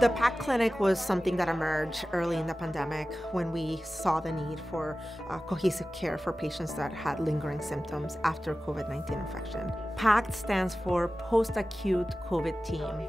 The PACT clinic was something that emerged early in the pandemic when we saw the need for uh, cohesive care for patients that had lingering symptoms after COVID 19 infection. PACT stands for Post Acute COVID Team,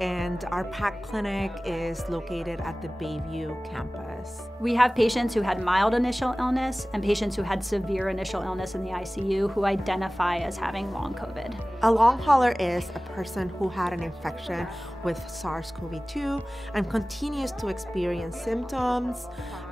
and our PACT clinic is located at the Bayview campus. We have patients who had mild initial illness and patients who had severe initial illness in the ICU who identify as having long COVID. A long hauler is a person who had an infection with SARS CoV 2 and continues to experience symptoms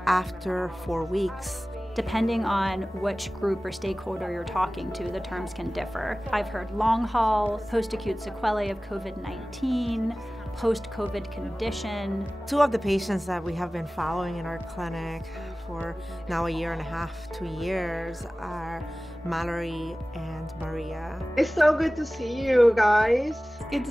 after four weeks. Depending on which group or stakeholder you're talking to, the terms can differ. I've heard long haul, post acute sequelae of COVID 19, post COVID condition. Two of the patients that we have been following in our clinic for now a year and a half, two years, are Mallory and Maria. It's so good to see you guys. Good to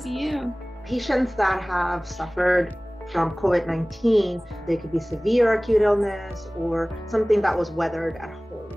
see you patients that have suffered from COVID 19, they could be severe acute illness or something that was weathered at home.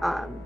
Um,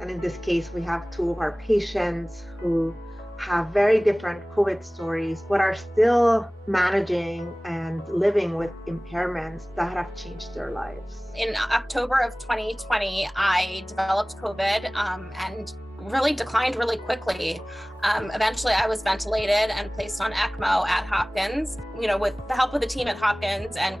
and in this case, we have two of our patients who have very different COVID stories, but are still managing and living with impairments that have changed their lives. In October of 2020, I developed COVID um, and really declined really quickly. Um, eventually, I was ventilated and placed on ECMO at Hopkins. You know, with the help of the team at Hopkins and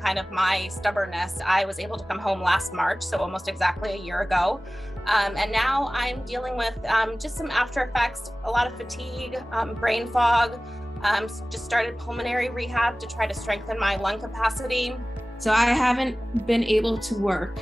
kind of my stubbornness, I was able to come home last March, so almost exactly a year ago. Um, and now I'm dealing with um, just some after effects, a lot of fatigue, um, brain fog. Um, just started pulmonary rehab to try to strengthen my lung capacity. So I haven't been able to work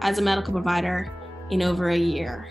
as a medical provider in over a year.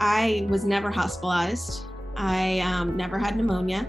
I was never hospitalized. I um, never had pneumonia.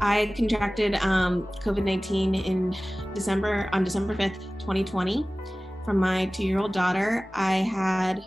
I contracted um, COVID 19 in December, on December 5th, 2020, from my two year old daughter. I had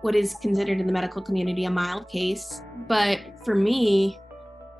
what is considered in the medical community a mild case. But for me,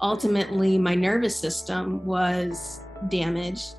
ultimately, my nervous system was damaged.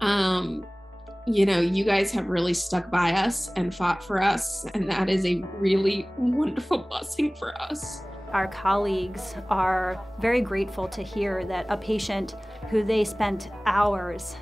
Um, you know, you guys have really stuck by us and fought for us. And that is a really wonderful blessing for us. Our colleagues are very grateful to hear that a patient who they spent hours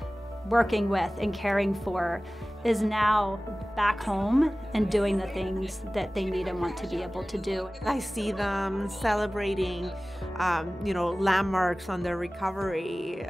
working with and caring for is now back home and doing the things that they need and want to be able to do. I see them celebrating, um, you know, landmarks on their recovery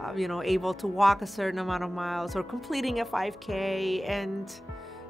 uh, you know, able to walk a certain amount of miles or completing a 5K. And,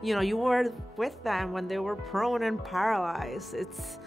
you know, you were with them when they were prone and paralyzed. It's,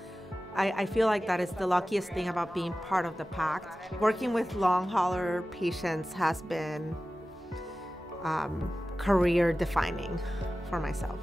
I, I feel like that is the luckiest thing about being part of the pact. Working with long hauler patients has been um, career defining for myself.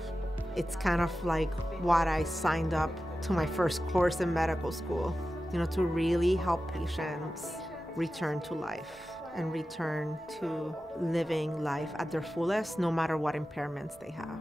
It's kind of like what I signed up to my first course in medical school, you know, to really help patients return to life and return to living life at their fullest, no matter what impairments they have.